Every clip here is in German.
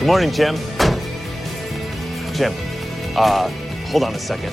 Good morning, Jim. Jim, uh, hold on a second.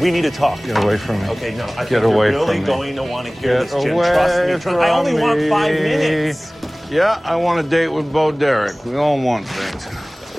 We need to talk. Get away from me. Okay, no, I Get think away you're really from me. going to want to hear Get this, Jim. away Trust me. I only from want five me. minutes. Yeah, I want a date with Bo Derek. We all want things.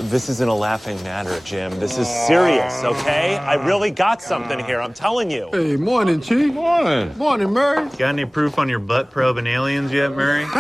This isn't a laughing matter, Jim. This is serious, okay? I really got something here. I'm telling you. Hey, morning, Chief. Morning. Morning, Murray. Got any proof on your butt probing aliens yet, Murray?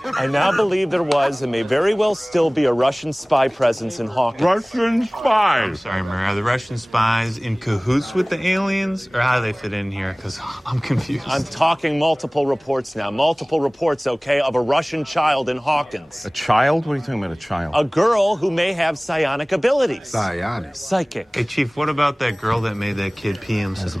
I now believe there was and may very well still be a Russian spy presence in Hawkins. Russian spies. I'm spies. sorry, Murray. Are the Russian spies in cahoots with the aliens, or how do they fit in here? Because I'm confused. I'm talking multiple reports now. Multiple reports, okay, of a Russian child in Hawkins. A child? What are you talking about, a child? A girl who may have psionic abilities. Psionic. Psychic. Hey, Chief, what about that girl that made that kid pee As a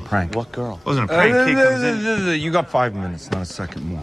prank. What girl? It Wasn't a Uh, prank. Kid comes uh, in. uh, uh, You got five minutes, not a second more.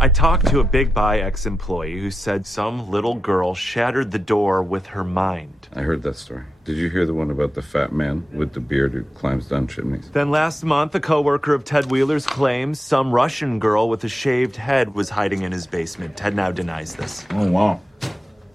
I talked to a Big Buy ex employee who said some little girl shattered the door with her mind. I heard that story. Did you hear the one about the fat man with the beard who climbs down chimneys? Then last month, a coworker of Ted Wheeler's claims some Russian girl with a shaved head was hiding in his basement. Ted now denies this. Oh, wow.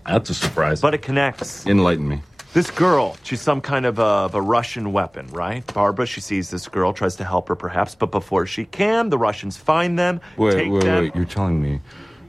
That's a surprise. But it connects. Enlighten me. This girl, she's some kind of a, of a Russian weapon, right? Barbara, she sees this girl, tries to help her perhaps, but before she can, the Russians find them, Wait, take wait, them, wait. You're telling me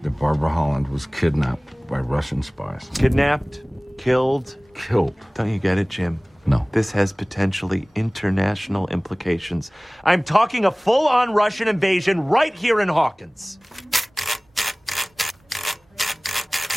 that Barbara Holland was kidnapped by Russian spies? kidnapped, killed. Killed? Don't you get it, Jim? No. This has potentially international implications. I'm talking a full on Russian invasion right here in Hawkins.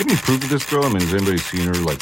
Give me proof of this girl. I mean, has anybody seen her, like,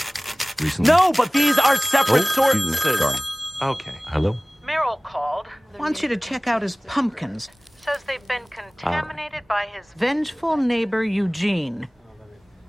recently? No, but these are separate Oh, excuse me. sources. Sorry. Okay. Hello? Merrill called. Wants you to check out his pumpkins. Says they've been ah. contaminated by his. Vengeful neighbor Eugene.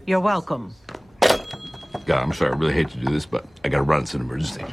You're welcome. God, I'm sorry. I really hate to do this, but I gotta run. It's an emergency.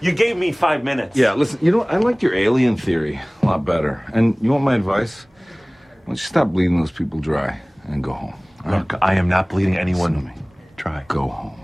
You gave me five minutes. Yeah, listen, you know what? I liked your alien theory a lot better. And you want my advice? Why don't you stop bleeding those people dry and go home? Look, I am not bleeding anyone. Listen to me. Try. Go home.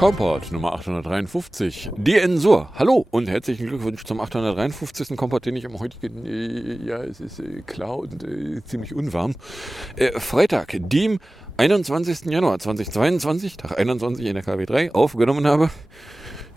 Kompott Nummer 853. DN Sur. Hallo und herzlichen Glückwunsch zum 853. Kompott, den ich am heutigen, äh, ja, es ist äh, klar und äh, ziemlich unwarm. Äh, Freitag, dem 21. Januar 2022, Tag 21 in der KW3, aufgenommen habe.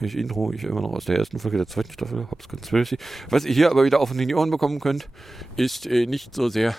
Ich Intro, ich immer noch aus der ersten Folge der zweiten Staffel, hab's ganz böse. Was ihr hier aber wieder auf die Ohren bekommen könnt, ist äh, nicht so sehr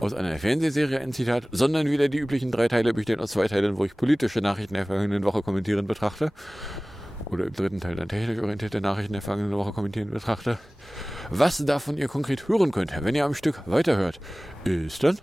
aus einer Fernsehserie ein Zitat, sondern wieder die üblichen drei Teile bestehen aus zwei Teilen, wo ich politische Nachrichten der vergangenen Woche kommentieren betrachte. Oder im dritten Teil dann technisch orientierte Nachrichten der vergangenen Woche kommentieren betrachte. Was davon ihr konkret hören könnt, wenn ihr am Stück weiterhört, ist dann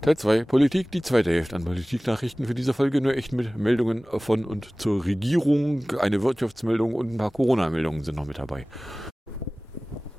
Teil 2 Politik, die zweite Hälfte an Politiknachrichten für diese Folge, nur echt mit Meldungen von und zur Regierung, eine Wirtschaftsmeldung und ein paar Corona-Meldungen sind noch mit dabei.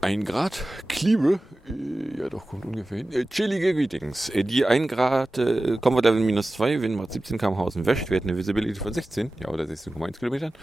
Ein Grad Kliebe, äh, ja doch, kommt ungefähr hin. Äh, chillige Greetings. Äh, die 1 Grad äh, Comfort Level minus 2, Wind macht 17 km/h dem West, wir hatten eine Visibility von 16, ja oder 16,1 Kilometern.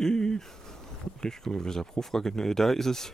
Äh, ich gucke, was pro Frage. Ne, Da ist es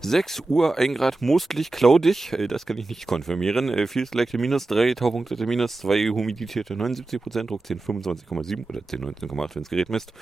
6 Uhr, 1 Grad, mostlich cloudig. Das kann ich nicht konfirmieren. Äh, Feels like minus 3, Taupunktete minus 2, Humidität 79%, Druck 10, 25,7 oder 10, 19,8, wenn das Gerät misst.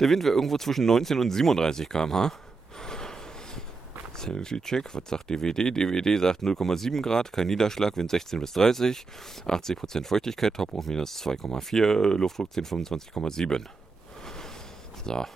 Der Wind wäre irgendwo zwischen 19 und 37 km/h. Sanity Check, was sagt DWD? DWD sagt 0,7 Grad, kein Niederschlag, Wind 16 bis 30, 80% Feuchtigkeit, Taupunkt minus 2,4, Luftdruck 10, 25,7. So.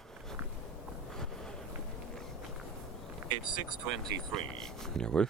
It's 623. Jawohl.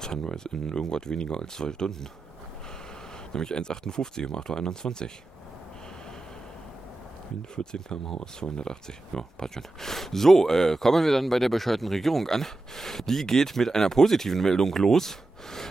Sunrise in irgendwas weniger als zwei Stunden. Nämlich 1,58 um 8.21 Uhr. Wind 14 km/h aus 280. Ja, passt schon. So, äh, kommen wir dann bei der bescheuerten Regierung an. Die geht mit einer positiven Meldung los,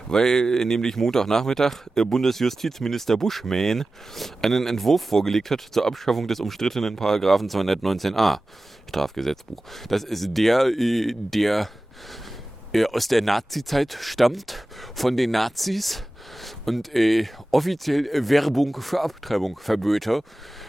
weil nämlich Montagnachmittag äh, Bundesjustizminister Buschmann einen Entwurf vorgelegt hat zur Abschaffung des umstrittenen Paragraphen 219a Strafgesetzbuch. Das ist der, äh, der äh, aus der Nazi-Zeit stammt, von den Nazis und äh, offiziell äh, Werbung für Abtreibung verböte.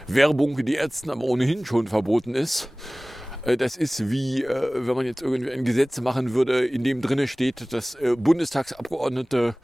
Werbung, die Ärzten aber ohnehin schon verboten ist. Äh, Das ist wie, äh, wenn man jetzt irgendwie ein Gesetz machen würde, in dem drinne steht, dass Bundestagsabgeordnete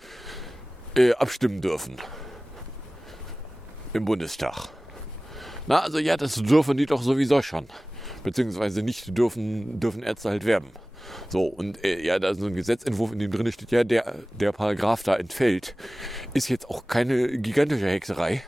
abstimmen dürfen. Im Bundestag. Na, also ja, das dürfen die doch sowieso schon. Beziehungsweise nicht dürfen, dürfen Ärzte halt werben. So, und äh, ja, da ist so ein Gesetzentwurf, in dem drin steht, ja, der, der Paragraph da entfällt, ist jetzt auch keine gigantische Hexerei.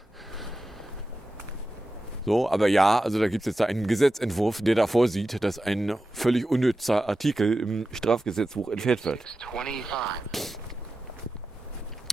So, aber ja, also da gibt es jetzt da einen Gesetzentwurf, der da vorsieht, dass ein völlig unnützer Artikel im Strafgesetzbuch entfernt wird.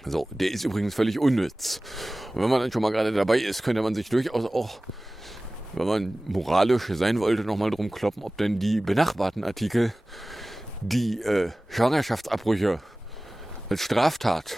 So, der ist übrigens völlig unnütz. Und wenn man dann schon mal gerade dabei ist, könnte man sich durchaus auch, wenn man moralisch sein wollte, nochmal drum kloppen, ob denn die benachbarten Artikel, die äh, Schwangerschaftsabbrüche als Straftat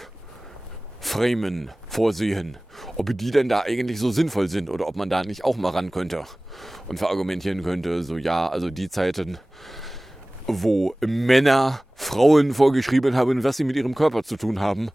framen, vorsehen, ob die denn da eigentlich so sinnvoll sind oder ob man da nicht auch mal ran könnte und verargumentieren könnte, so ja, also die Zeiten, wo Männer Frauen vorgeschrieben haben, was sie mit ihrem Körper zu tun haben,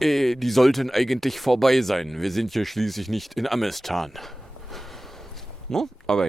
äh, die sollten eigentlich vorbei sein. Wir sind hier schließlich nicht in Amestan. No? Aber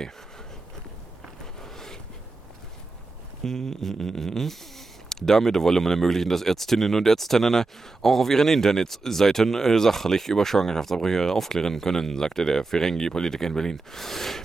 damit wolle man ermöglichen, dass Ärztinnen und Ärztinnen auch auf ihren Internetseiten äh, sachlich über Schwangerschaftsabbrüche aufklären können, sagte der Ferengi-Politiker in Berlin.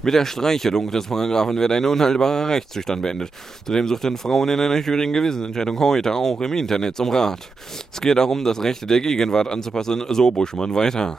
Mit der Streichelung des Paragraphen werde ein unhaltbarer Rechtszustand beendet. Zudem suchten Frauen in einer schwierigen Gewissensentscheidung heute auch im Internet zum Rat. Es geht darum, das Recht der Gegenwart anzupassen, so Buschmann weiter.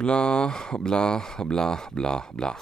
Bla, bla, bla, bla, bla.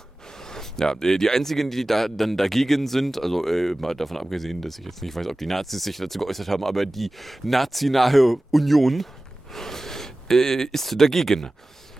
Ja, die einzigen, die da dann dagegen sind, also äh, mal davon abgesehen, dass ich jetzt nicht weiß, ob die Nazis sich dazu geäußert haben, aber die nazinahe Union äh, ist dagegen.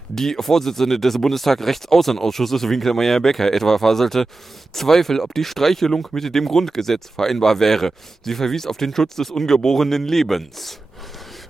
Die Vorsitzende des Bundestag-Rechtsaußenausschusses, Winkelmeier-Becker, etwa faselte Zweifel, ob die Streichelung mit dem Grundgesetz vereinbar wäre. Sie verwies auf den Schutz des ungeborenen Lebens.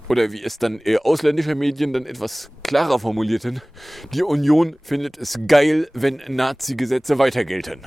Oder wie es dann äh, ausländische Medien dann etwas klarer formulierten, die Union findet es geil, wenn Nazi-Gesetze weiter gelten.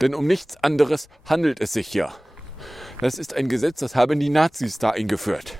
Denn um nichts anderes handelt es sich ja. Das ist ein Gesetz, das haben die Nazis da eingeführt.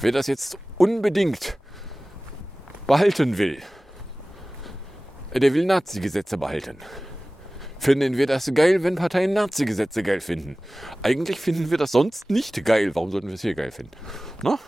Wer das jetzt unbedingt behalten will, der will Nazi-Gesetze behalten. Finden wir das geil, wenn Parteien Nazi-Gesetze geil finden? Eigentlich finden wir das sonst nicht geil. Warum sollten wir es hier geil finden? Na?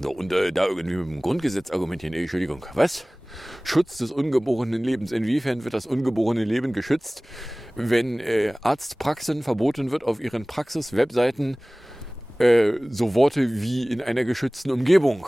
So, und äh, da irgendwie mit dem Grundgesetz argumentieren, ey, Entschuldigung, was? Schutz des ungeborenen Lebens. Inwiefern wird das ungeborene Leben geschützt, wenn äh, Arztpraxen verboten wird, auf ihren Praxis-Webseiten äh, so Worte wie in einer geschützten Umgebung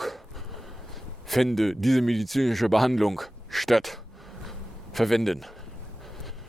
fände diese medizinische Behandlung statt verwenden.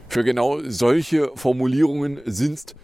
Für genau solche Formulierungen sind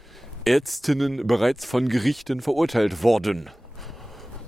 Ärztinnen bereits von Gerichten verurteilt worden.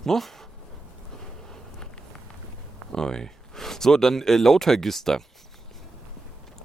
Ne? Oi. So, dann äh, Lautergister.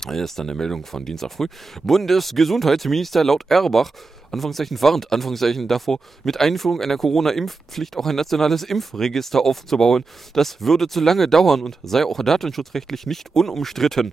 Hier ist dann eine Meldung von Dienstag früh. Bundesgesundheitsminister laut Erbach, Anführungszeichen warnt, Anführungszeichen davor, mit Einführung einer Corona-Impfpflicht auch ein nationales Impfregister aufzubauen. Das würde zu lange dauern und sei auch datenschutzrechtlich nicht unumstritten,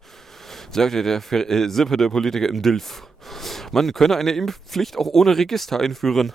sagte der äh, sippende Politiker im DILF. Man könne eine Impfpflicht auch ohne Register einführen.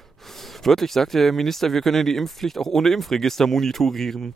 Wörtlich sagte der Minister, wir können die Impfpflicht auch ohne Impfregister monitorieren.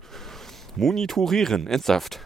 Monitorieren, ernsthaft.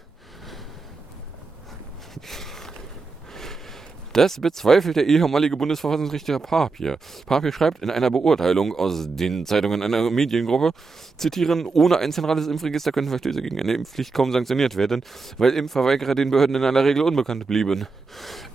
Das bezweifelt der ehemalige Bundesverfassungsrichter Papier. Papier schreibt in einer Beurteilung aus den Zeitungen einer Mediengruppe, zitieren, ohne ein zentrales Impfregister können Verstöße gegen eine Impfpflicht kaum sanktioniert werden, weil Impfverweigerer den Behörden in aller Regel unbekannt blieben.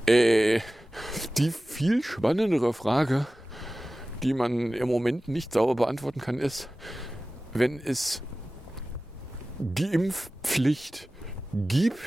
Äh, die viel spannendere Frage, die man im Moment nicht sauber beantworten kann, ist, wenn es die Impfpflicht gibt,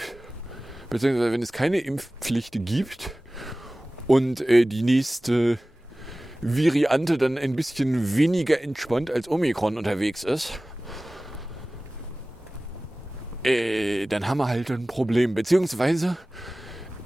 beziehungsweise wenn es keine Impfpflicht gibt und äh, die nächste Variante dann ein bisschen weniger entspannt als Omikron unterwegs ist, äh, dann haben wir halt ein Problem. Beziehungsweise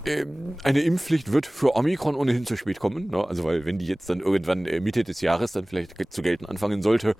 ähm, eine Impfpflicht wird für Omikron ohnehin zu spät kommen. Ne? Also weil wenn die jetzt dann irgendwann äh, Mitte des Jahres dann vielleicht zu gelten anfangen sollte,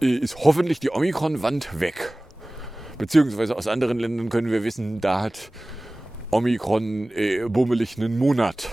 äh, ist hoffentlich die Omikron-Wand weg. Beziehungsweise aus anderen Ländern können wir wissen, da hat Omikron äh, bummelig einen Monat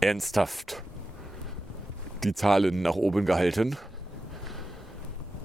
ernsthaft die Zahlen nach oben gehalten.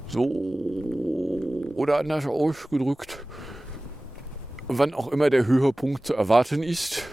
So oder anders ausgedrückt, wann auch immer der Höhepunkt zu erwarten ist.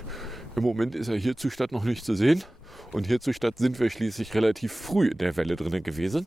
Im Moment ist er hierzustadt noch nicht zu sehen. Und hierzustadt sind wir schließlich relativ früh in der Welle drin gewesen.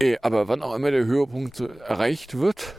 Äh, aber wann auch immer der Höhepunkt erreicht wird,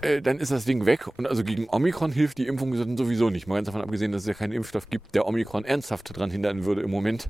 äh, dann ist das Ding weg. Und also gegen Omikron hilft die Impfung sowieso nicht. Mal ganz davon abgesehen, dass es ja keinen Impfstoff gibt, der Omikron ernsthaft daran hindern würde, im Moment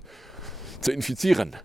zu infizieren.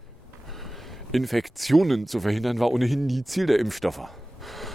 Infektionen zu verhindern war ohnehin nie Ziel der Impfstoffe.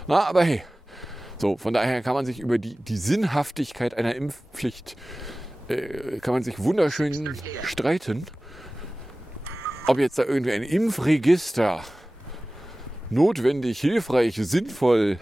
Na, aber hey, so, von daher kann man sich über die, die Sinnhaftigkeit einer Impfpflicht äh, kann man sich wunderschön streiten. Ob jetzt da irgendwie ein Impfregister notwendig, hilfreich, sinnvoll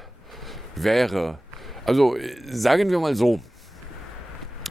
wäre. Also sagen wir mal so,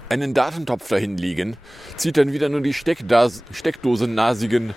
einen Datentopf dahin liegen, zieht dann wieder nur die Steckdosennasigen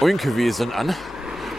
Oinkewesen an,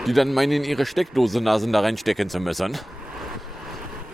die dann meinen, ihre Steckdosennasen da reinstecken zu müssen.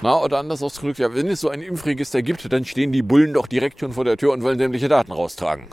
Na, oder anders ausgedrückt, ja, wenn es so ein Impfregister gibt, dann stehen die Bullen doch direkt schon vor der Tür und wollen sämtliche Daten raustragen.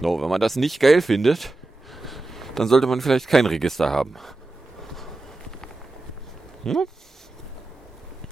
So, wenn man das nicht geil findet, dann sollte man vielleicht kein Register haben. Hm?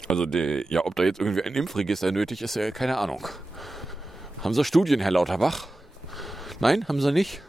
Also, die, ja, ob da jetzt irgendwie ein Impfregister nötig ist, äh, keine Ahnung. Haben Sie Studien, Herr Lauterbach? Nein, haben Sie nicht?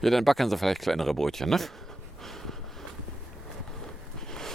Ja, dann backen Sie vielleicht kleinere Brötchen, ne?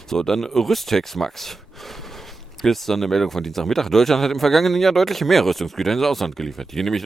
So, dann Rüstex Max. Ist dann eine Meldung von Dienstagmittag. Deutschland hat im vergangenen Jahr deutlich mehr Rüstungsgüter ins Ausland geliefert. Die nämlich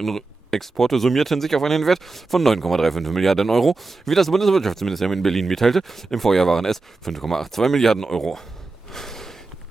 Exporte summierten sich auf einen Wert von 9,35 Milliarden Euro, wie das Bundeswirtschaftsministerium in Berlin mitteilte. Im Vorjahr waren es 5,82 Milliarden Euro.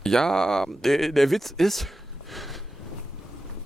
Ja, der, der Witz ist,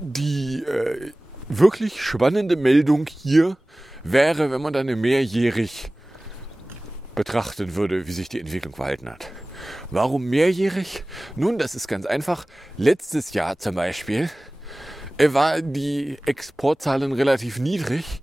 die äh, wirklich spannende Meldung hier wäre, wenn man dann mehrjährig betrachten würde, wie sich die Entwicklung verhalten hat. Warum mehrjährig? Nun, das ist ganz einfach. Letztes Jahr zum Beispiel äh, war die Exportzahlen relativ niedrig,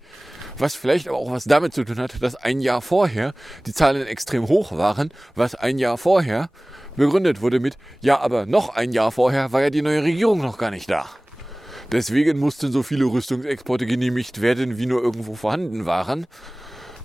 was vielleicht aber auch was damit zu tun hat, dass ein Jahr vorher die Zahlen extrem hoch waren, was ein Jahr vorher begründet wurde mit, ja, aber noch ein Jahr vorher war ja die neue Regierung noch gar nicht da. Deswegen mussten so viele Rüstungsexporte genehmigt werden, wie nur irgendwo vorhanden waren.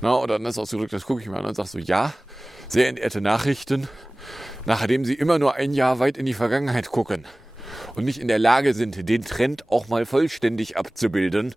Na, oder anders ausgedrückt, das gucke ich mir an und sage so, ja, sehr entehrte Nachrichten, nachdem sie immer nur ein Jahr weit in die Vergangenheit gucken und nicht in der Lage sind, den Trend auch mal vollständig abzubilden,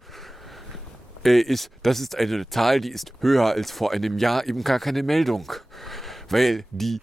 äh, ist, das ist eine Zahl, die ist höher als vor einem Jahr, eben gar keine Meldung. Weil die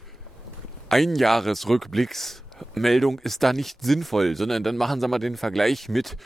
Einjahresrückblicksmeldung ist da nicht sinnvoll, sondern dann machen Sie mal den Vergleich mit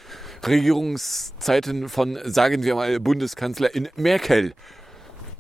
Regierungszeiten von, sagen wir mal, Bundeskanzlerin Merkel.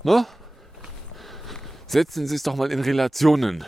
Ne? Setzen Sie es doch mal in Relationen.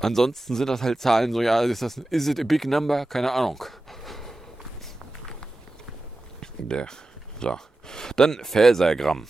Ansonsten sind das halt Zahlen, so ja, ist das is it a big number? Keine Ahnung. Der, so. Dann Fäsergramm.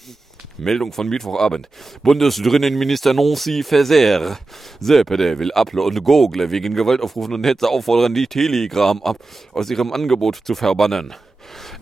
Meldung von Mittwochabend. Bundesdrinnenminister Nancy Faeser. Sepede will Apple und Google wegen Gewalt aufrufen und Hetze auffordern, die Telegram-App aus ihrem Angebot zu verbannen.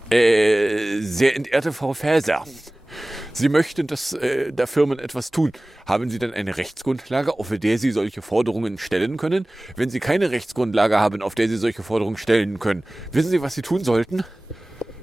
Äh, sehr entehrte Frau Faeser. Sie möchten, dass äh, da Firmen etwas tun. Haben Sie denn eine Rechtsgrundlage, auf der Sie solche Forderungen stellen können? Wenn Sie keine Rechtsgrundlage haben, auf der Sie solche Forderungen stellen können, wissen Sie, was Sie tun sollten?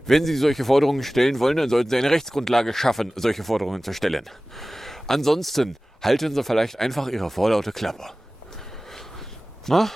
Wenn Sie solche Forderungen stellen wollen, dann sollten Sie eine Rechtsgrundlage schaffen, solche Forderungen zu stellen. Ansonsten halten Sie vielleicht einfach Ihre vorlaute Klappe. Na?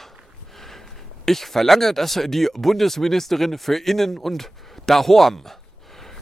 Ich verlange, dass die Bundesministerin für Innen und Dahorm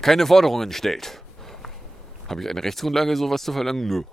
keine Forderungen stellt. Habe ich eine Rechtsgrundlage, sowas zu verlangen? Nö.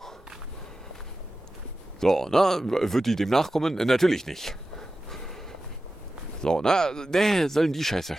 So, na, wird die dem nachkommen? Natürlich nicht. So, na, nee, sollen die Scheiße.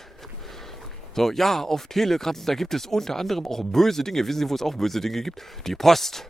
So, ja, auf Telegram, da gibt es unter anderem auch böse Dinge. Wissen Sie, wo es auch böse Dinge gibt? Die Post.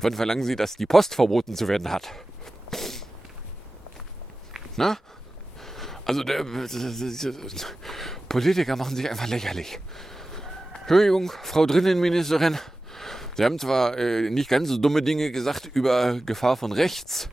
Wann verlangen Sie, dass die Post verboten zu werden hat? Na? Also, der, Politiker machen sich einfach lächerlich. Entschuldigung, Frau Drinnenministerin. Sie haben zwar äh, nicht ganz so dumme Dinge gesagt über Gefahr von rechts,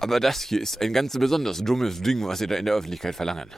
aber das hier ist ein ganz besonders dummes Ding, was Sie da in der Öffentlichkeit verlangen.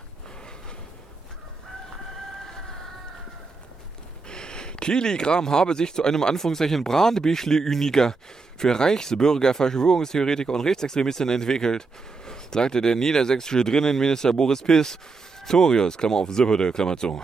Telegram habe sich zu einem Anführungszeichen Brandbeschleuniger für Reichsbürger, Verschwörungstheoretiker und Rechtsextremisten entwickelt, sagte der niedersächsische Drinnenminister Boris Piss. Torius, Klammer auf Sippede, Klammer zu.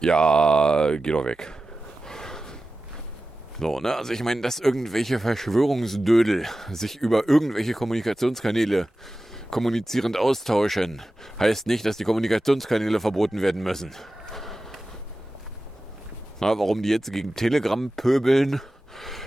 Ja, geh doch weg. So, ne? Also ich meine, dass irgendwelche Verschwörungsdödel sich über irgendwelche Kommunikationskanäle kommunizierend austauschen, heißt nicht, dass die Kommunikationskanäle verboten werden müssen. Na, warum die jetzt gegen Telegram pöbeln?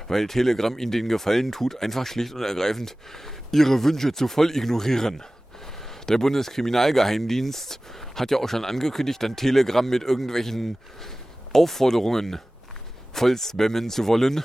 Weil Telegram ihnen den Gefallen tut, einfach schlicht und ergreifend ihre Wünsche zu voll ignorieren. Der Bundeskriminalgeheimdienst hat ja auch schon angekündigt, dann Telegram mit irgendwelchen Aufforderungen voll spammen zu wollen.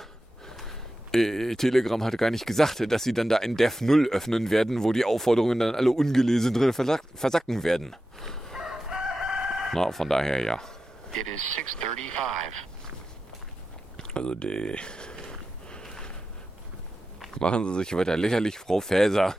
Äh, Telegram hatte gar nicht gesagt, dass sie dann da ein Dev 0 öffnen werden, wo die Aufforderungen dann alle ungelesen drin versack versacken werden. Na, von daher ja. It is 6:35. Also die. Machen Sie sich weiter lächerlich, Frau Fäser.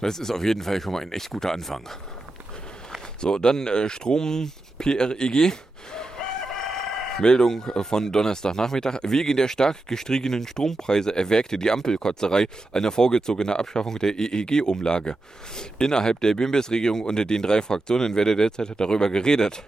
Das ist auf jeden Fall schon mal ein echt guter Anfang. So, dann äh, Strom PREG. Meldung äh, von Donnerstagnachmittag. Wegen der stark gestiegenen Strompreise erwägte die Ampelkotzerei eine vorgezogene Abschaffung der EEG-Umlage. Innerhalb der Bimbes-Regierung unter den drei Fraktionen werde derzeit darüber geredet,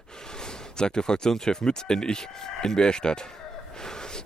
sagte Fraktionschef Mütz in ich in Bärstadt.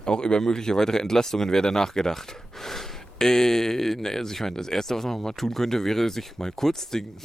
Auch über mögliche weitere Entlastungen werde nachgedacht. Äh, naja, also ich meine, das Erste, was man mal tun könnte, wäre sich mal kurz den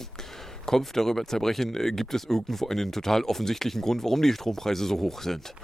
Kopf darüber zerbrechen, äh, gibt es irgendwo einen total offensichtlichen Grund, warum die Strompreise so hoch sind.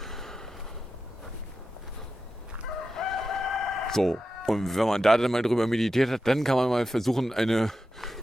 So, und wenn man da dann mal drüber meditiert hat, dann kann man mal versuchen, eine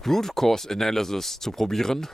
Root Cause Analysis zu probieren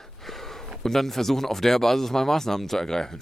und dann versuchen, auf der Basis mal Maßnahmen zu ergreifen.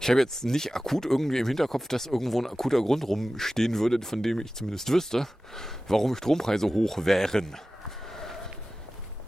Ich habe jetzt nicht akut irgendwie im Hinterkopf, dass irgendwo ein akuter Grund rumstehen würde, von dem ich zumindest wüsste, warum Strompreise hoch wären.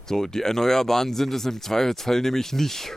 So, die Erneuerbaren sind es im Zweifelsfall nämlich nicht.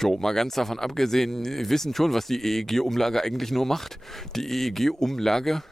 So, mal ganz davon abgesehen, wir wissen schon, was die EEG-Umlage eigentlich nur macht. Die EEG-Umlage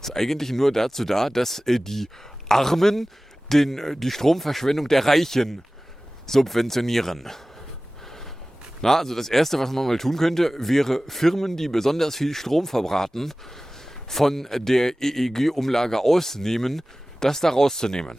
ist eigentlich nur dazu da, dass äh, die Armen den, äh, die Stromverschwendung der Reichen subventionieren. Na, also das Erste, was man mal tun könnte, wäre Firmen, die besonders viel Strom verbraten, von der EEG-Umlage ausnehmen, das da rauszunehmen.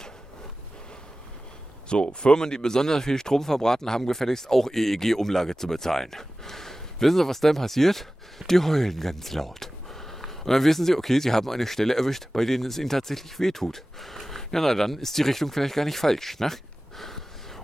So, Firmen, die besonders viel Strom verbraten, haben gefälligst auch EEG-Umlage zu bezahlen. Wissen Sie, was dann passiert? Die heulen ganz laut. Und dann wissen sie, okay, sie haben eine Stelle erwischt, bei denen es ihnen tatsächlich wehtut. Ja, na dann ist die Richtung vielleicht gar nicht falsch. Ne?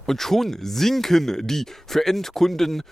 Und schon sinken die für Endkunden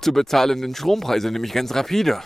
zu bezahlenden Strompreise nämlich ganz rapide.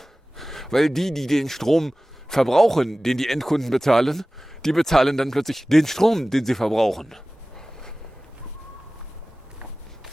Weil die, die den Strom verbrauchen, den die Endkunden bezahlen, die bezahlen dann plötzlich den Strom, den sie verbrauchen.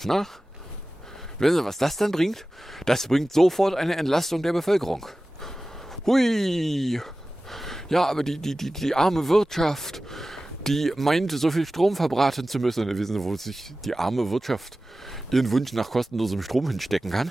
Na? Wissen Sie, was das dann bringt? Das bringt sofort eine Entlastung der Bevölkerung. Hui! Ja, aber die, die, die, die arme Wirtschaft, die meint, so viel Strom verbraten zu müssen. Wir wissen, wo sich die arme Wirtschaft ihren Wunsch nach kostenlosem Strom hinstecken kann.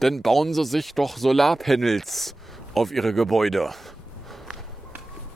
Dann bauen sie sich doch Solarpanels auf ihre Gebäude.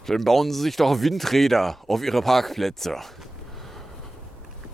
Dann bauen sie sich doch Windräder auf ihre Parkplätze.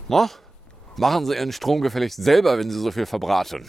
Na? Machen sie ihren Strom gefälligst selber, wenn sie so viel verbraten.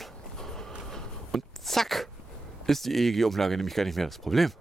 Und zack, ist die EEG-Umlage nämlich gar nicht mehr das Problem.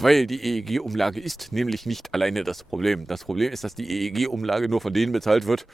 Weil die EEG-Umlage ist nämlich nicht alleine das Problem. Das Problem ist, dass die EEG-Umlage nur von denen bezahlt wird,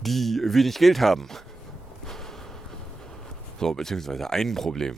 die wenig Geld haben. So, beziehungsweise ein Problem.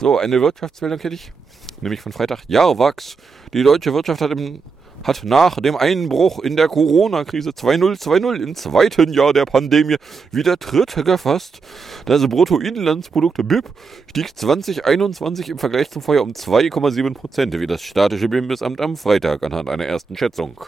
So, eine Wirtschaftsmeldung hätte ich, nämlich von Freitag. Jarwachs. Die deutsche Wirtschaft hat, im, hat nach dem Einbruch in der Corona-Krise 2020 im zweiten Jahr der Pandemie wieder Tritt gefasst. Das Bruttoinlandsprodukt BIP stieg 2021 im Vergleich zum Vorjahr um 2,7 Prozent, wie das statische Bundesamt am Freitag anhand einer ersten Schätzung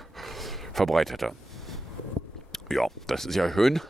verbreitete. Ja, das ist ja schön.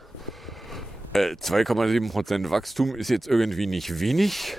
Äh, 2,7% Wachstum ist jetzt irgendwie nicht wenig.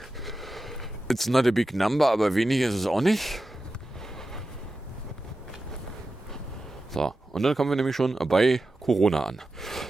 It's not a big number, aber wenig ist es auch nicht. So, und dann kommen wir nämlich schon bei Corona an.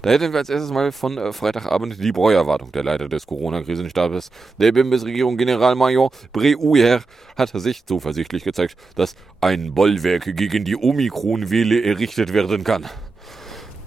Da hätten wir als erstes mal von äh, Freitagabend die Breuerwartung. Der Leiter des Corona-Krisenstabes der Bundesregierung, Generalmajor Breuer, hat sich zuversichtlich gezeigt, dass ein Bollwerk gegen die Omikron-Welle errichtet werden kann.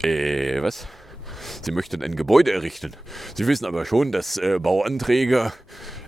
Äh, was? Sie möchten ein Gebäude errichten. Sie wissen aber schon, dass äh, Bauanträge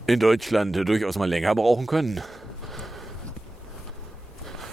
in Deutschland durchaus mal länger brauchen können.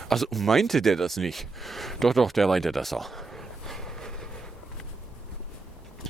Also meinte der das nicht? Doch, doch, der meinte das auch.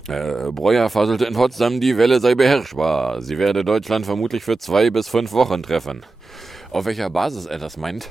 Äh, Breuer faselte in Potsdam, die Welle sei beherrschbar. Sie werde Deutschland vermutlich für zwei bis fünf Wochen treffen. Auf welcher Basis er das meint,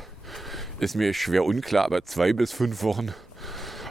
ist mir schwer unklar, aber zwei bis fünf Wochen.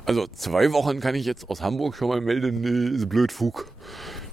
Also zwei Wochen kann ich jetzt aus Hamburg schon mal melden, nee, ist Blödfug.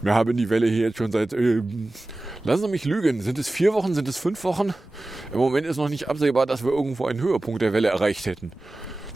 Wir haben die Welle hier jetzt schon seit. Äh, lassen Sie mich lügen. Sind es vier Wochen? Sind es fünf Wochen? Im Moment ist noch nicht absehbar, dass wir irgendwo einen Höhepunkt der Welle erreicht hätten.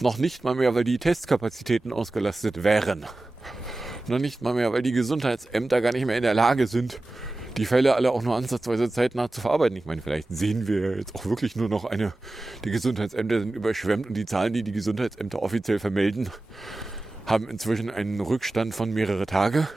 Noch nicht mal mehr, weil die Testkapazitäten ausgelastet wären. Noch nicht mal mehr, weil die Gesundheitsämter gar nicht mehr in der Lage sind, die Fälle alle auch nur ansatzweise zeitnah zu verarbeiten. Ich meine, vielleicht sehen wir jetzt auch wirklich nur noch eine, die Gesundheitsämter sind überschwemmt und die Zahlen, die die Gesundheitsämter offiziell vermelden, haben inzwischen einen Rückstand von mehrere Tage.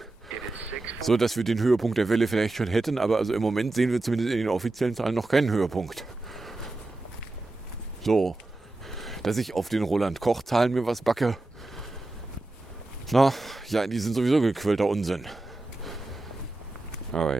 So dass wir den Höhepunkt der Welle vielleicht schon hätten, aber also im Moment sehen wir zumindest in den offiziellen Zahlen noch keinen Höhepunkt. So, dass ich auf den Roland Koch Zahlen mir was backe. Na, ja, die sind sowieso gequillter Unsinn. Aber.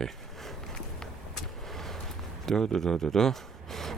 Da, da, da, da, da.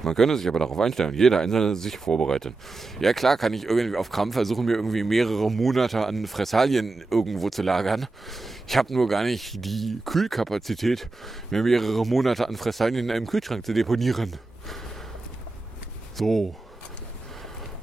Man könnte sich aber darauf einstellen, jeder Einzelne sich vorbereiten. Ja klar kann ich irgendwie auf Krampf versuchen, mir irgendwie mehrere Monate an Fressalien irgendwo zu lagern. Ich habe nur gar nicht die Kühlkapazität, mir mehrere Monate an Fressalien in einem Kühlschrank zu deponieren. So.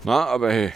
Na, aber hey.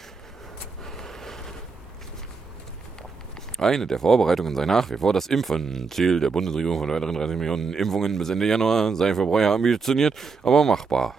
Eine der Vorbereitungen sei nach wie vor das Impfen. Ziel der Bundesregierung von weiteren 30 Millionen Impfungen bis Ende Januar sei für Breuer ambitioniert, aber machbar.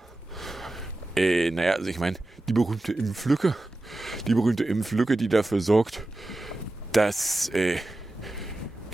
Äh, naja, also ich meine, die berühmte Impflücke, die berühmte Impflücke, die dafür sorgt, dass äh,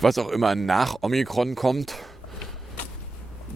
was auch immer nach Omikron kommt,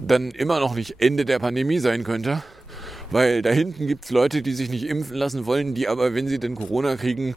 dann immer noch nicht Ende der Pandemie sein könnte. Weil da hinten gibt es Leute, die sich nicht impfen lassen wollen, die aber, wenn sie denn Corona kriegen,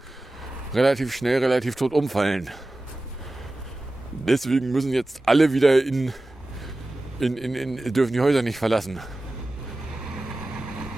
relativ schnell, relativ tot umfallen. Deswegen müssen jetzt alle wieder in, in, in, in dürfen die Häuser nicht verlassen.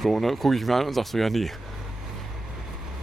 So, ne, gucke ich mir an und sag so, ja, nee.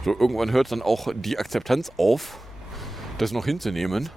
So, irgendwann hört dann auch die Akzeptanz auf, das noch hinzunehmen.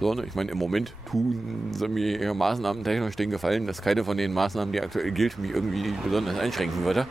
So, ne, ich meine, im Moment tun sie mir ihre Maßnahmen technisch den Gefallen, dass keine von den Maßnahmen, die aktuell gilt, mich irgendwie besonders einschränken würde.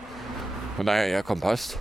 Von daher, ja, komm, passt.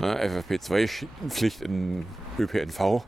Ne, FFP2-Pflicht in ÖPNV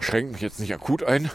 schränkt mich jetzt nicht akut ein.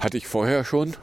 Hatte ich vorher schon.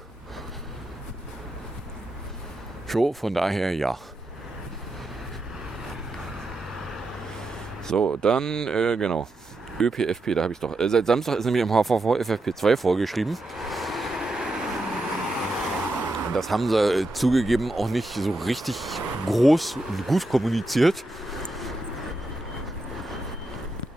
So, von daher ja. So, dann, äh, genau. ÖPFP, da habe ich doch. Äh, seit Samstag ist nämlich im HVV FFP2 vorgeschrieben. Und das haben sie äh, zugegeben auch nicht so richtig groß und gut kommuniziert.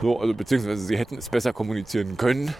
So, also beziehungsweise sie hätten es besser kommunizieren können.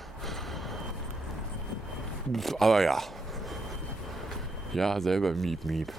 Aber ja. Ja, selber miep, miep.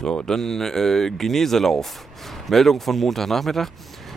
So, dann äh, Geneselauf. Meldung von Montagnachmittag.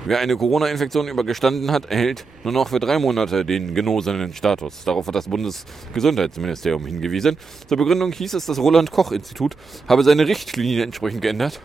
Wer eine Corona-Infektion übergestanden hat, erhält nur noch für drei Monate den genosenen Status. Darauf hat das Bundesgesundheitsministerium hingewiesen. Zur Begründung hieß es, das Roland-Koch-Institut habe seine Richtlinien entsprechend geändert.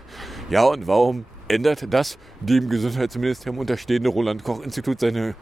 Ja, und warum ändert das dem Gesundheitsministerium unterstehende Roland-Koch-Institut seine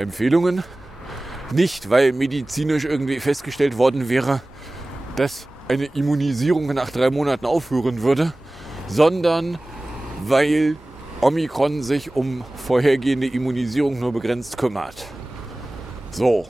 Empfehlungen? Nicht, weil medizinisch irgendwie festgestellt worden wäre, dass eine Immunisierung nach drei Monaten aufhören würde, sondern weil Omikron sich um vorhergehende Immunisierung nur begrenzt kümmert. So,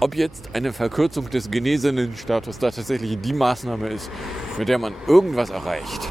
ob jetzt eine Verkürzung des genesenen Status da tatsächlich die Maßnahme ist, mit der man irgendwas erreicht.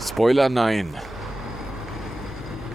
Spoiler, nein.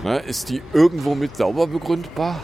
Na, ist die irgendwo mit sauber begründbar?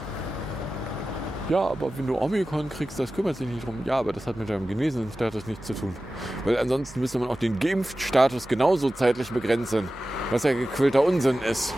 Ja, aber wenn du Omikron kriegst, das kümmert sich nicht drum. Ja, aber das hat mit deinem genesenen Status nichts zu tun. Weil ansonsten müsste man auch den Geimpft-Status genauso zeitlich begrenzen, was ja gequillter Unsinn ist.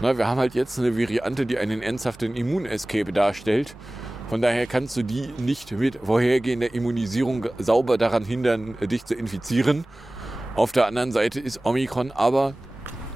Na, wir haben halt jetzt eine Variante, die einen ernsthaften Immunescape darstellt. Von daher kannst du die nicht mit vorhergehender Immunisierung sauber daran hindern, dich zu infizieren. Auf der anderen Seite ist Omikron aber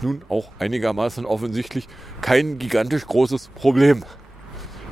nun auch einigermaßen offensichtlich kein gigantisch großes Problem.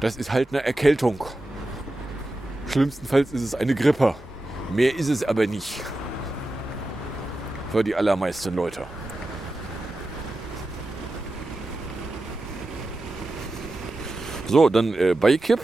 Das ist halt eine Erkältung. Schlimmstenfalls ist es eine Grippe. Mehr ist es aber nicht. Für die allermeisten Leute. So, dann äh, Beikipp.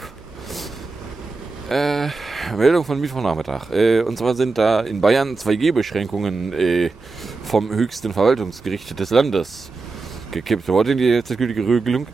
Äh, Meldung von Mittwochnachmittag. Äh, und zwar sind da in Bayern 2G-Beschränkungen äh, vom höchsten Verwaltungsgericht des Landes gekippt worden. Die jetzt gültige Regelung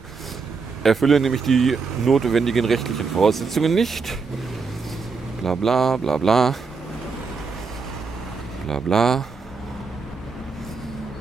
erfüllen nämlich die notwendigen rechtlichen Voraussetzungen nicht. Bla bla bla bla. Bla bla.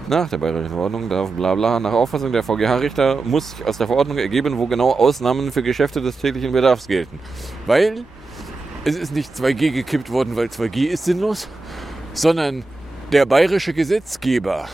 Nach der bayerischen Verordnung darf bla bla. Nach Auffassung der VGH-Richter muss sich aus der Verordnung ergeben, wo genau Ausnahmen für Geschäfte des täglichen Bedarfs gelten. Weil es ist nicht 2G gekippt worden, weil 2G ist sinnlos, sondern der bayerische Gesetzgeber,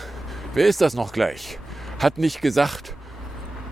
wer ist das noch gleich, hat nicht gesagt,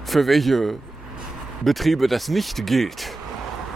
für welche Betriebe das nicht gilt.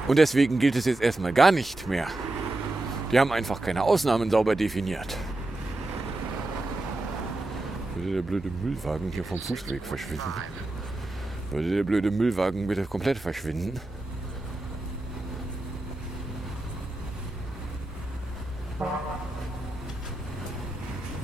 Und deswegen gilt es jetzt erstmal gar nicht mehr. Die haben einfach keine Ausnahmen sauber definiert. Würde der blöde Müllwagen hier vom Fußweg verschwinden? Würde der blöde Müllwagen bitte komplett verschwinden?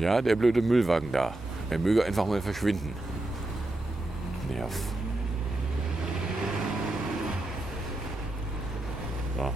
Ja, der blöde Müllwagen da. Er möge einfach mal verschwinden. Nerv. So.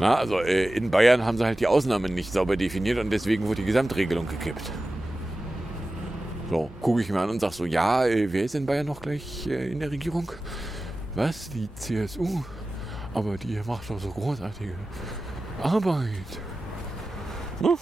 Na, also äh, in Bayern haben sie halt die Ausnahmen nicht sauber definiert und deswegen wurde die Gesamtregelung gekippt. So, gucke ich mir an und sage so, ja, äh, wer ist in Bayern noch gleich äh, in der Regierung? Was? Die CSU? Aber die macht doch so großartige Arbeit. Hm?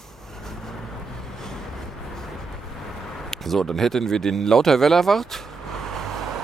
So, dann hätten wir den Lauter-Wellerwart.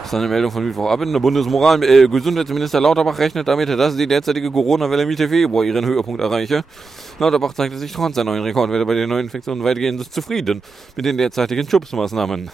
Das ist eine Meldung von Mittwochabend. Der Bundesmoral äh, Gesundheitsminister Lauterbach rechnet damit, dass die derzeitige Corona-Welle Mitte Februar ihren Höhepunkt erreiche. Lauterbach zeigte sich trotz der neuen Rekordwerte bei den neuen Infektionen weitgehend zufrieden mit den derzeitigen Schutzmaßnahmen.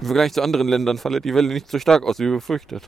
Im Vergleich zu anderen Ländern falle die Welle nicht so stark aus wie befürchtet.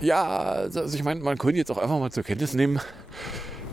Ja, also ich meine, man könnte jetzt auch einfach mal zur Kenntnis nehmen,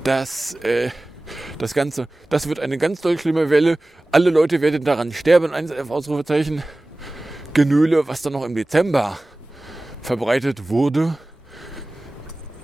dass äh, das Ganze, das wird eine ganz doll schlimme Welle. Alle Leute werden daran sterben. Eins Ausrufezeichen. Genöle, was dann noch im Dezember verbreitet wurde,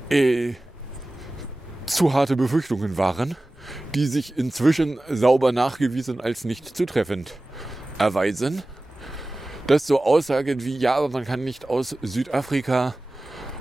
äh, zu harte Befürchtungen waren, die sich inzwischen sauber nachgewiesen als nicht zutreffend erweisen. Dass so Aussagen wie, ja, aber man kann nicht aus Südafrika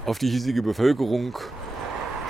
auf die hiesige Bevölkerung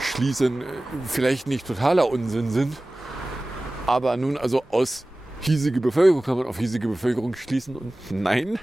schließen, äh, vielleicht nicht totaler Unsinn sind, aber nun also aus hiesige Bevölkerung kann man auf hiesige Bevölkerung schließen und nein,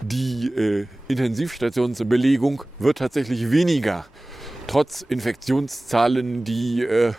die äh, Intensivstationsbelegung wird tatsächlich weniger, trotz Infektionszahlen, die äh,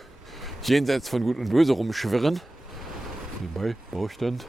jenseits von Gut und Böse rumschwirren. Nebenbei, Baustand.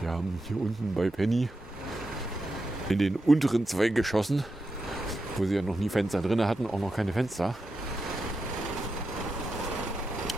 Die haben hier unten bei Penny in den unteren zwei Geschossen, wo sie ja noch nie Fenster drin hatten, auch noch keine Fenster.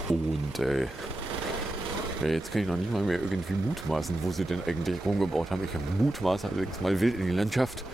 Und äh, jetzt kann ich noch nicht mal mehr irgendwie mutmaßen, wo sie denn eigentlich rumgebaut haben. Ich habe mutmaßen allerdings mal wild in die Landschaft.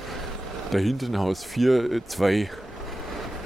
Da hinten Haus 4, äh, zwei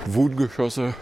Wohngeschosse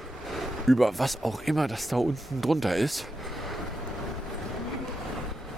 über was auch immer das da unten drunter ist.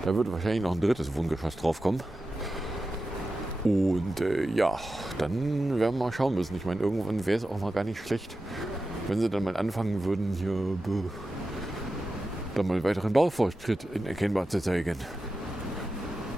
Da wird wahrscheinlich noch ein drittes Wohngeschoss draufkommen. Und äh, ja, dann werden wir mal schauen müssen. Ich meine, irgendwann wäre es auch mal gar nicht schlecht, wenn sie dann mal anfangen würden, hier dann mal weiteren Baufortschritt erkennbar zu zeigen.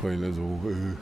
Weil also, äh,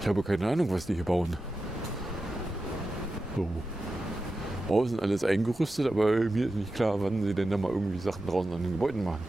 ich habe keine Ahnung, was die hier bauen. So. Außen alles eingerüstet, aber mir ist nicht klar, wann sie denn da mal irgendwie Sachen draußen an den Gebäuden machen.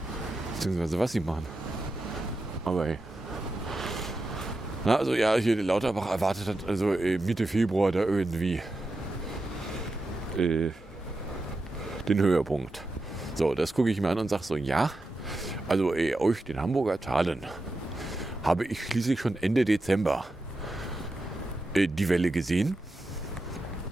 Beziehungsweise was sie machen. Aber ey. Na, also ja, hier Lauterbach erwartet hat, also äh, Mitte Februar da irgendwie äh, den Höhepunkt. So, das gucke ich mir an und sage so, ja, also euch den Hamburger Zahlen habe ich schließlich schon Ende Dezember äh, die Welle gesehen.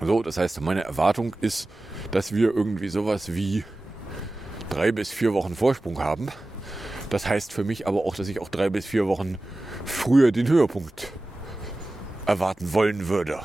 So, das heißt, meine Erwartung ist, dass wir irgendwie sowas wie drei bis vier Wochen Vorsprung haben. Das heißt für mich aber auch, dass ich auch drei bis vier Wochen früher den Höhepunkt erwarten wollen würde.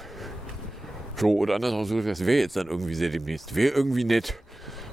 So, oder anders ausgedrückt, das wäre jetzt dann irgendwie sehr demnächst. Wäre irgendwie nett,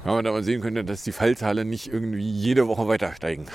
wenn man da mal sehen könnte, dass die Fallzahlen nicht irgendwie jede Woche weiter steigen.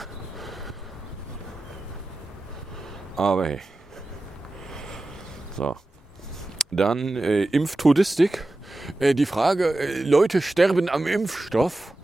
Aber hey. So. Dann äh, Impftodistik. Äh, die Frage, äh, Leute sterben am Impfstoff,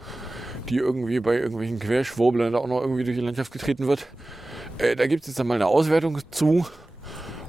die irgendwie bei irgendwelchen Querschwurblern da auch noch irgendwie durch die Landschaft getreten wird. Äh, da gibt es jetzt mal eine Auswertung zu,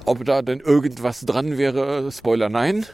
ob da denn irgendwas dran wäre. Spoiler, nein.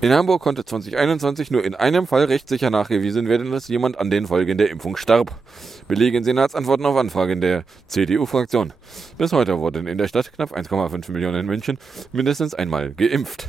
In Hamburg konnte 2021 nur in einem Fall rechtssicher nachgewiesen werden, dass jemand an den Folgen der Impfung starb. Belege in Senatsantworten auf Anfragen der CDU-Fraktion. Bis heute wurden in der Stadt knapp 1,5 Millionen Menschen mindestens einmal geimpft.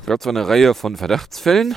Es gab zwar eine Reihe von Verdachtsfällen,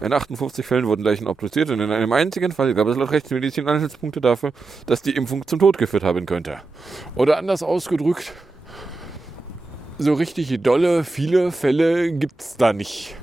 in 58 Fällen wurden Leichen obduziert und in einem einzigen Fall gab es laut Rechtsmedizin Anhaltspunkte dafür, dass die Impfung zum Tod geführt haben könnte. Oder anders ausgedrückt, so richtig dolle, viele Fälle gibt's da nicht.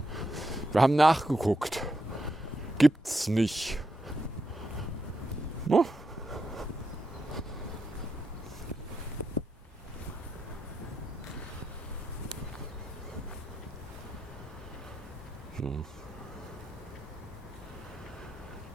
Wir haben nachgeguckt. Gibt's nicht. No?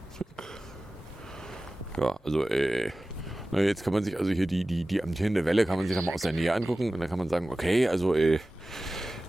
So. Ja, also äh, na, jetzt kann man sich also hier die, die, die amtierende Welle kann man sich da mal aus der Nähe angucken und dann kann man sagen, okay, also äh,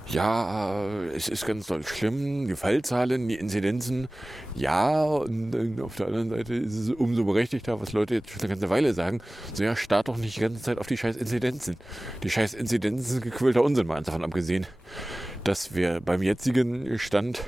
ja, es ist ganz doll schlimm, die Fallzahlen, die Inzidenzen, ja, und, und auf der anderen Seite ist es umso berechtigter, was Leute jetzt schon eine ganze Weile sagen, so ja, start doch nicht die ganze Zeit auf die scheiß Inzidenzen. Die scheiß Inzidenzen sind gequälter Unsinn, mal davon abgesehen, dass wir beim jetzigen Stand,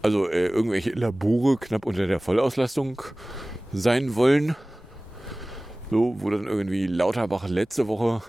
also äh, irgendwelche Labore knapp unter der Vollauslastung sein wollen. So, wo dann irgendwie Lauterbach letzte Woche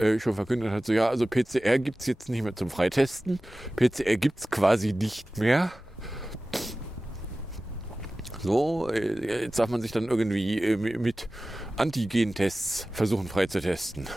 äh, schon verkündet hat, so ja, also PCR gibt es jetzt nicht mehr zum Freitesten. PCR gibt es quasi nicht mehr. So, äh, jetzt darf man sich dann irgendwie äh, mit Antigen-Tests versuchen freizutesten.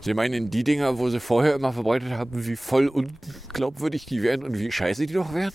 Sie meinen die Dinger, wo sie vorher immer verbreitet haben, wie voll unglaubwürdig die wären und wie scheiße die doch wären?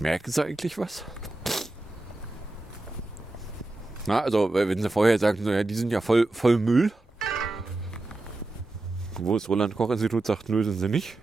Merken sie eigentlich was? Na, also wenn sie vorher sagen, so, ja, die sind ja voll, voll Müll. Wo das Roland-Koch-Institut sagt, nö, sind sie nicht.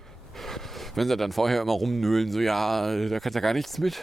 Wenn sie dann vorher immer rumnöhlen, so ja, da kannst du gar nichts mit.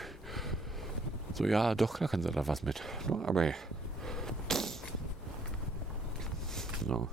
So ja, doch, da kannst du da was mit. Aber hey. So.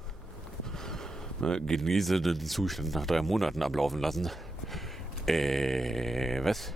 Ne, genieße den Zustand nach drei Monaten ablaufen lassen. Äh, was?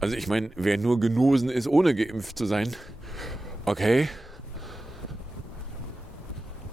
Also ich meine, wer nur genosen ist, ohne geimpft zu sein, okay.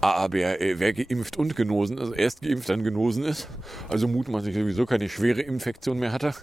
Aber äh, wer geimpft und genosen, also erst geimpft, dann genosen ist, also mutmaßlich sowieso keine schwere Infektion mehr hatte,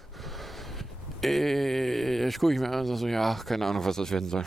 äh, ich gucke ich mir an, so, ja, keine Ahnung, was das werden soll.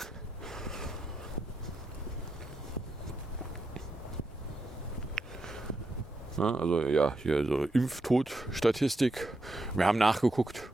Also ja, hier so Impftod-Statistik. Wir haben nachgeguckt.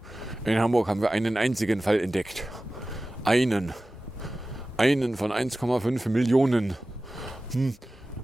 In Hamburg haben wir einen einzigen Fall entdeckt. Einen. Einen von 1,5 Millionen. Hm.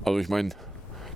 Also ich meine,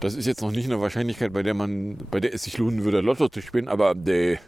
das ist jetzt noch nicht eine Wahrscheinlichkeit, bei der man, bei der es sich lohnen würde, Lotto zu spielen, aber der,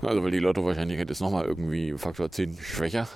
also weil die Lotto-Wahrscheinlichkeit ist nochmal irgendwie Faktor 10 schwächer.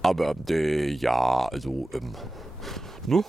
Aber der, ja, also, ähm, ne?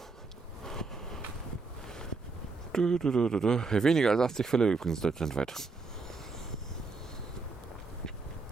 Du, du, du, du. Weniger als 80 Fälle übrigens deutschlandweit.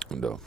Und da.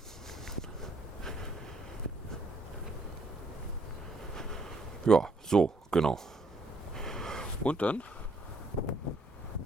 Ja, so, genau. Und dann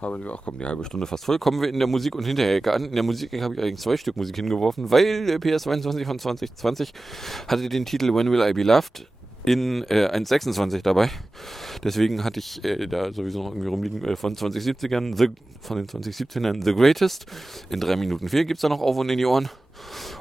haben wir auch komm, die halbe Stunde fast voll. Kommen wir in der Musik- und Hinterecke an. In der Musik habe ich eigentlich zwei Stück Musik hingeworfen, weil der PS22 von 2020 hatte den Titel When Will I Be Loved in äh, 1.26 dabei. Deswegen hatte ich äh, da sowieso noch irgendwie rumliegen äh, von 2070ern, the, von den 2017ern The Greatest. In 3 Minuten 4 gibt es da noch auf und in die Ohren.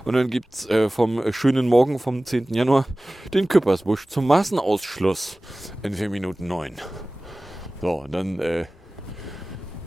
Und dann gibt es äh, vom schönen Morgen vom 10. Januar den Küppersbusch zum Massenausschluss in 4 Minuten 9. So, dann äh,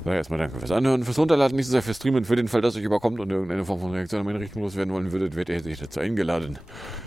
sag erstmal danke fürs Anhören, fürs Runterladen, nicht so sehr fürs Streamen. Für den Fall, dass euch überkommt und irgendeine Form von Reaktion in meine Richtung loswerden wollen würdet, werdet ihr dazu eingeladen,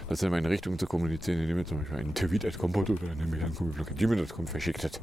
das in meine Richtung zu kommunizieren, indem ihr zum Beispiel einen Tweet oder eine Mail an verschickt hat.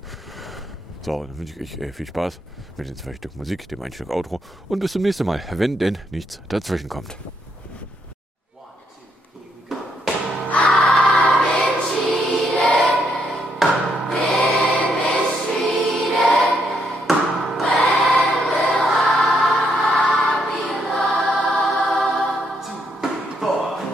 So, dann wünsche ich euch äh, viel Spaß mit den zwei Stück Musik, dem ein Stück Outro und bis zum nächsten Mal, wenn denn nichts dazwischen kommt.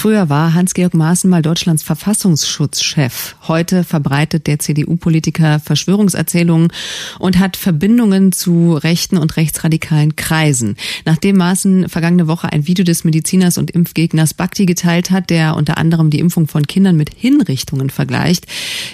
Früher war Hans-Georg Maaßen mal Deutschlands Verfassungsschutzchef. Heute verbreitet der CDU-Politiker Verschwörungserzählungen und hat Verbindungen zu rechten und rechtsradikalen Kreisen. Nachdem Maaßen vergangene Woche ein Video des Mediziners und Impfgegners Bakti geteilt hat, der unter anderem die Impfung von Kindern mit Hinrichtungen vergleicht,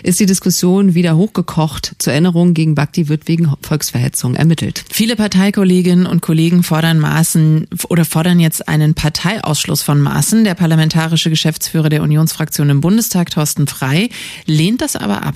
ist die Diskussion wieder hochgekocht. Zur Erinnerung, gegen Bakti wird wegen Volksverhetzung ermittelt. Viele Parteikolleginnen und Kollegen fordern Maaßen oder fordern jetzt einen Parteiausschluss von Maaßen. Der parlamentarische Geschäftsführer der Unionsfraktion im Bundestag, Thorsten Frei, lehnt das aber ab.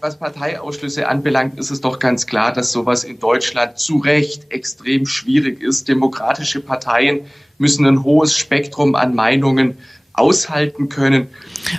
Was Parteiausschlüsse anbelangt, ist es doch ganz klar, dass sowas in Deutschland zu Recht extrem schwierig ist. Demokratische Parteien müssen ein hohes Spektrum an Meinungen aushalten können.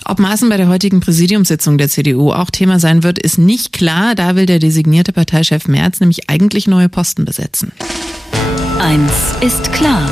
Ob Maaßen bei der heutigen Präsidiumssitzung der CDU auch Thema sein wird, ist nicht klar. Da will der designierte Parteichef Merz nämlich eigentlich neue Posten besetzen. Eins ist klar.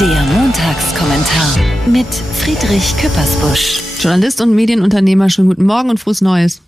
Der Montagskommentar mit Friedrich Küppersbusch. Journalist und Medienunternehmer, schönen guten Morgen und frohes Neues.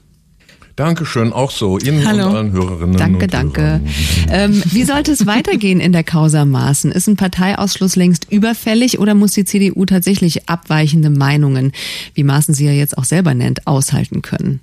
Dankeschön, auch so. Ihnen Hallo. und allen Hörerinnen Danke, und danke. Ähm, wie sollte es weitergehen in der Causa Maaßen? Ist ein Parteiausschluss längst überfällig oder muss die CDU tatsächlich abweichende Meinungen, wie Maaßen sie ja jetzt auch selber nennt, aushalten können?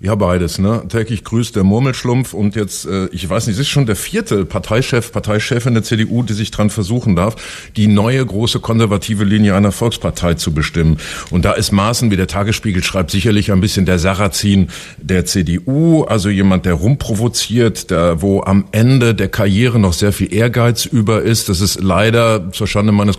Ja, beides, ne? Täglich grüßt der Murmelschlumpf und jetzt, äh, ich weiß nicht, es ist schon der vierte Parteichef, Parteichefin der CDU, die sich dran versuchen darf, die neue große konservative Linie einer Volkspartei zu bestimmen. Und da ist Maaßen, wie der Tagesspiegel schreibt, sicherlich ein bisschen der Sarrazin der CDU, also jemand, der rumprovoziert, der, wo am Ende der Karriere noch sehr viel Ehrgeiz über ist. Das ist leider zur Schande meines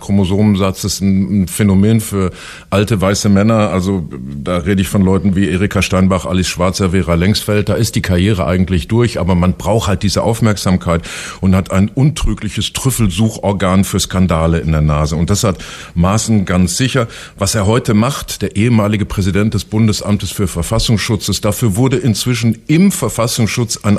Chromosomensatzes ein, ein Phänomen für alte weiße Männer. Also da rede ich von Leuten wie Erika Steinbach, Alice Schwarzer, Vera Lengsfeld, da ist die Karriere eigentlich durch, aber man braucht halt diese Aufmerksamkeit und hat ein untrügliches Trüffelsuchorgan für Skandale in der Nase. Und das hat Maaßen ganz sicher. Was er heute macht, der ehemalige Präsident des Bundesamtes für Verfassungsschutz, dafür wurde inzwischen im Verfassungsschutz ein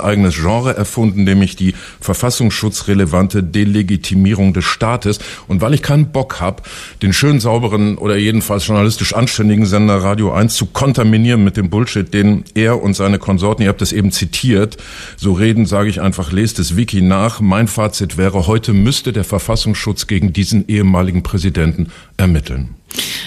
eigenes Genre erfunden, nämlich die verfassungsschutzrelevante Delegitimierung des Staates. Und weil ich keinen Bock habe, den schön sauberen oder jedenfalls journalistisch anständigen Sender Radio 1 zu kontaminieren mit dem Bullshit, den er und seine Konsorten, ihr habt das eben zitiert, so reden, sage ich einfach, lest das Wiki nach. Mein Fazit wäre, heute müsste der Verfassungsschutz gegen diesen ehemaligen Präsidenten ermitteln.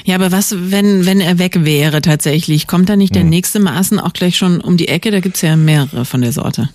Ja, aber was, wenn, wenn er weg wäre tatsächlich? Kommt da nicht der nächste Maaßen auch gleich schon um die Ecke? Da gibt's ja mehrere von der Sorte.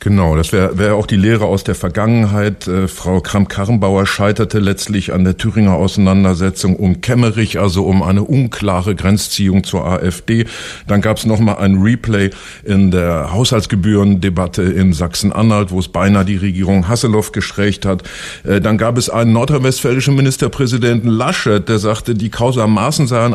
Genau, das wäre wär auch die Lehre aus der Vergangenheit. Äh, Frau Kramp-Karrenbauer scheiterte letztlich an der Thüringer Auseinandersetzung um Kemmerich, also um eine unklare Grenzziehung zur AfD. Dann gab es nochmal ein Replay in der Haushaltsgebührendebatte in Sachsen-Anhalt, wo es beinahe die Regierung Hasselhoff geschwächt hat. Äh, dann gab es einen nordrhein-westfälischen Ministerpräsidenten Laschet, der sagte, die Causa Maßen sei an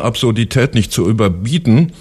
Absurdität nicht zu überbieten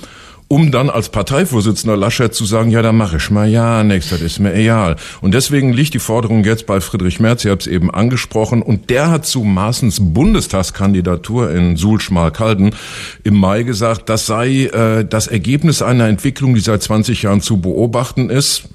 um dann als Parteivorsitzender Laschet zu sagen, ja, da mache ich mal ja nichts, das ist mir egal. Und deswegen liegt die Forderung jetzt bei Friedrich Merz, ihr habt es eben angesprochen, und der hat zu Maaßens Bundestagskandidatur in Suhl-Schmalkalden im Mai gesagt, das sei äh, das Ergebnis einer Entwicklung, die seit 20 Jahren zu beobachten ist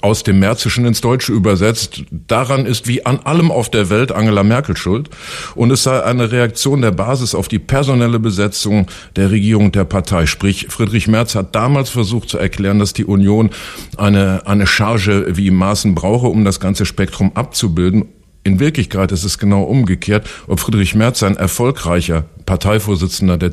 aus dem Märzischen ins Deutsche übersetzt, daran ist wie an allem auf der Welt Angela Merkel schuld. Und es sei eine Reaktion der Basis auf die personelle Besetzung der Regierung der Partei. Sprich, Friedrich Merz hat damals versucht zu erklären, dass die Union eine, eine Charge wie Maßen brauche, um das ganze Spektrum abzubilden. In Wirklichkeit ist es genau umgekehrt, ob Friedrich Merz ein erfolgreicher Parteivorsitzender der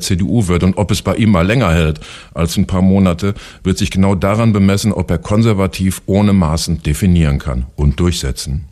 CDU wird und ob es bei ihm mal länger hält als ein paar Monate, wird sich genau daran bemessen, ob er konservativ ohne Maßen definieren kann und durchsetzen.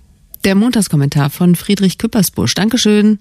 Der Montagskommentar von Friedrich Küppersbusch. Dankeschön.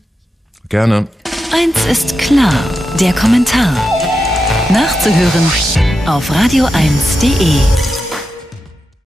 Gerne. Eins ist klar, der Kommentar. Nachzuhören auf radio1.de.